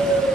you